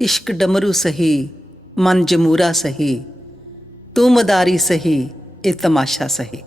ਇਸ਼ਕ ਡਮਰੂ ਸਹੀ, ਮਨ ਜਮੂਰਾ ਸਹੀ, ਤੂੰ ਮਦਾਰੀ ਸਹੀ, ਇਹ ਤਮਾਸ਼ਾ ਸਹੀ।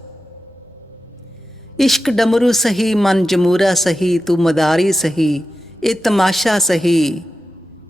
ਇਸ਼ਕ ਡਮਰੂ ਸਹੀ, ਮਨ ਜਮੂਰਾ ਸਹੀ, ਤੂੰ ਮਦਾਰੀ ਸਹੀ, ਇਹ ਤਮਾਸ਼ਾ ਸਹੀ।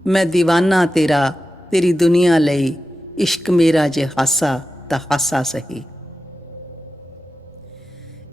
ਮੈਂ دیਵਾਨਾ ਤੇਰਾ, ਤੇਰੀ ਦੁਨੀਆ ਲਈ, ਇਸ਼ਕ ਮੇਰਾ ਜੇ ਹਾਸਾ, ਤਾਂ ਹਾਸਾ ਸਹੀ।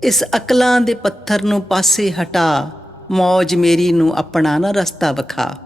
ਇਸ ਅਕਲਾਂ ਦੇ ਪੱਥਰ ਨੂੰ ਪਾਸੇ ਹਟਾ, ਮੌਜ ਮੇਰੀ ਨੂੰ ਆਪਣਾ ਨਾ ਰਸਤਾ ਵਿਖਾ।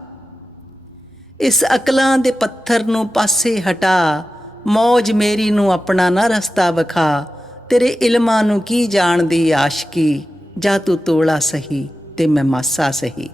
ਇਸ ਅਕਲਾਂ ਦੇ ਪੱਥਰ ਨੂੰ ਪਾਸੇ ਹਟਾ, ਮੌਜ ਮੇਰੀ ਨੂੰ ਆਪਣਾ ਨਾ ਰਸਤਾ ਵਿਖਾ, ਤੇਰੇ ਇਲਮਾਂ ਨੂੰ ਕੀ ਜਾਣਦੀ ਆਸ਼ਕੀ, ਜਾ ਤੂੰ ਤੋਲਾ ਸਹੀ ਤੇ ਮੈਂ ਮਾਸਾ ਸਹੀ।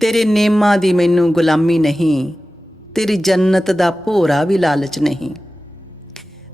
ਤੇਰੇ ਨੇਮਾਂ ਦੀ ਮੈਨੂੰ ਗੁਲਾਮੀ ਨਹੀਂ, ਤੇਰੀ ਜੰਨਤ ਦਾ ਭੋਰਾ ਵੀ ਲਾਲਚ ਨਹੀਂ।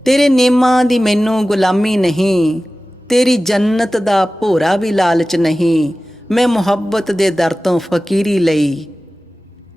ਤੇਰੇ ਨੇਮਾਂ ਦੀ ਮੈਨੂੰ ਗੁਲਾਮੀ ਨਹੀਂ, ਤੇਰੀ ਜੰਨਤ ਦਾ ਭੋਰਾ ਵੀ ਲਾਲਚ ਨਹੀਂ, ਮੈਂ ਮੁਹੱਬਤ ਦੇ ਦਰ ਤੋਂ ਫਕੀਰੀ ਲਈ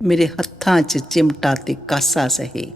ਮੇਰੇ ਹੱਥਾਂ 'ਚ ਚਿਮਟਾ ਤੇ ਕਾਸਾ ਸਹੀ।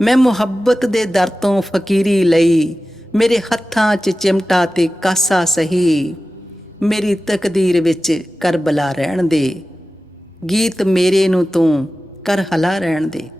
ਮੈਂ ਮੁਹੱਬਤ ਦੇ ਦਰ ਤੋਂ ਫਕੀਰੀ ਲਈ ਮੇਰੇ ਹੱਥਾਂ 'ਚ ਚਿਮਟਾ ਤੇ ਕਾਸਾ ਸਹੀ। ਮੇਰੀ ਤਕਦੀਰ ਵਿੱਚ ਕਰਬਲਾ ਰਹਿਣ ਦੇ। ਗੀਤ ਮੇਰੇ ਨੂੰ ਤੂੰ ਕਰ ਹਲਾ ਰਹਿਣ ਦੇ।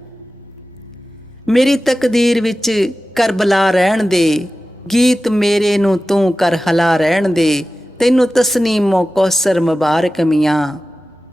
ਮੇਰੀ ਤਕਦੀਰ ਵਿੱਚ ਕਰਬਲਾ ਰਹਿਣ ਦੇ। ਗੀਤ ਮੇਰੇ ਨੂੰ ਤੂੰ ਕਰ ਹਲਾ ਰਹਿਣ ਦੇ। ਤੈਨੂੰ ਤਸਨੀਮੋ ਕੌਸਰ ਮੁਬਾਰਕ ਮੀਆਂ।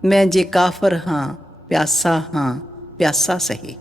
ਮੈਂ ਜੇ ਕਾਫਰ ਹਾਂ, ਪਿਆਸਾ ਹਾਂ, ਪਿਆਸਾ ਸਹੀ।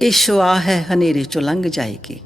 ਇਹ ਸ਼ੁਆ ਹੈ ਹਨੇਰੇ ਚੋਂ ਲੰਘ ਜਾਏਗੀ।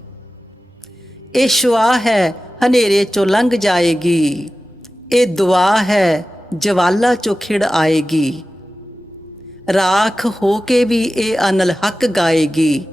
ਇਹ ਸ਼ੁਆ ਹੈ ਹਨੇਰੇ ਚੋਂ ਲੰਘ ਜਾਏਗੀ। ਇਹ ਦੁਆ ਹੈ ਜਵਾਲਾ ਚੋਂ ਖਿੜ ਆਏਗੀ। ਰਾਖ ਹੋ ਕੇ ਵੀ ਇਹ ਅਨਲ ਹੱਕ ਗਾਏਗੀ।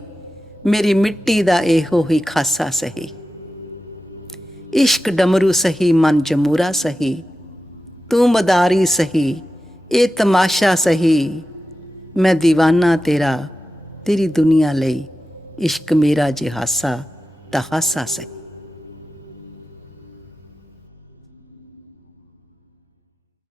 ਮੇਰੀ ਮਿੱਟੀ ਦਾ ਇਹੋ ਹੀ ਖਾਸਾ ਸਹੀ। ਇਸ਼ਕ ਡਮਰੂ ਸਹੀ, ਮਨ ਜਮੂਰਾ ਸਹੀ। ਤੂੰ ਮਦਾਰੀ ਸਹੀ, ਇਹ ਤਮਾਸ਼ਾ ਸਹੀ। ਮੈਂ دیਵਾਨਾ ਤੇਰਾ, ਤੇਰੀ ਦੁਨੀਆ ਲਈ ਇਸ਼ਕ ਮੇਰਾ ਜੇ ਹਾਸਾ, ਤਾਂ ਹਾਸਾ ਸਹੀ।